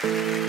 Puisque t'es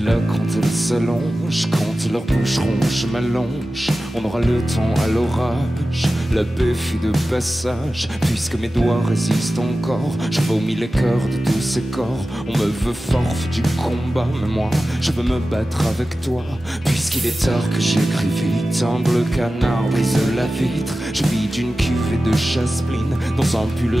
quand elles s'allongent, quand leurs bouches ronges m'allonge, on aura le temps à l'orage, la baie fut de passage. Puisque mes doigts résistent encore, je vomis les cœurs de tous ces corps. On me veut fort, fait du combat, mais moi, je veux me battre avec toi. Puisqu'il est tard que j'écris vite, un bleu canard brise la vitre. Je vis d'une cuvée de chaspline dans un pull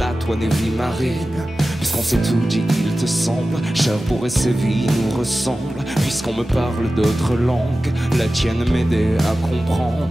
à vie marine. Puisqu'on s'est tout dit, il te semble, Cherbourg et Séville nous ressemblent. Puisqu'on me parle d'autres langues, la tienne m'aidait à comprendre.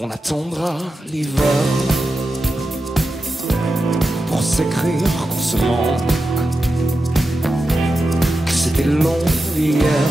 On attendra l'hiver pour s'écrire qu'on se manque. Que c'était long hier,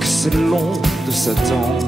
que c'est long de s'attendre.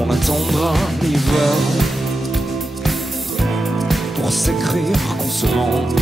On attendra l'hiver pour s'écrire qu'on se manque.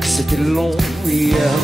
Que c'était long hier,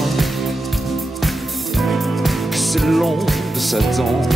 que c'est long de s'attendre.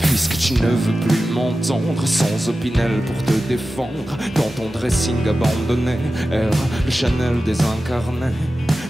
Puisque tu ne veux plus m'entendre sans opinel pour te défendre dans ton dressing abandonné, R, Chanel désincarné.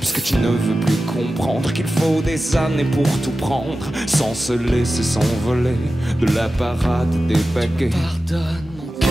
Puisque tu ne veux plus comprendre qu'il faut des années pour tout prendre sans se laisser s'envoler de la parade des baguettes. Pardonne mon cœur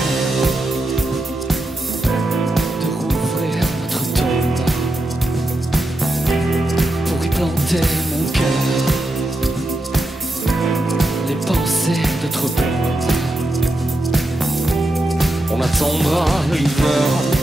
de rouvrir notre tombe pour y planter mon cœur. Les pensées de trop On attendra l'hiver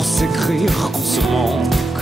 pour s'écrire qu'on se manque.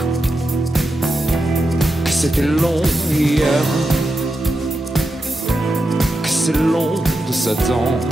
Que c'était long hier, que c'est long de s'attendre.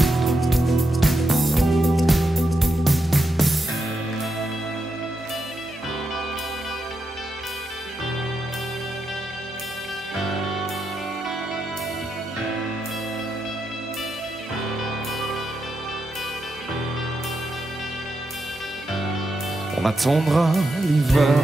On attendra l'hiver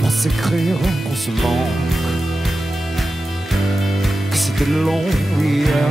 pour s'écrire qu'on se manque. Que c'était long hier,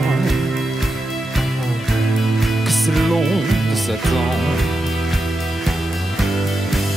que c'est long de s'attendre.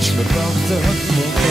Je me pardonne mon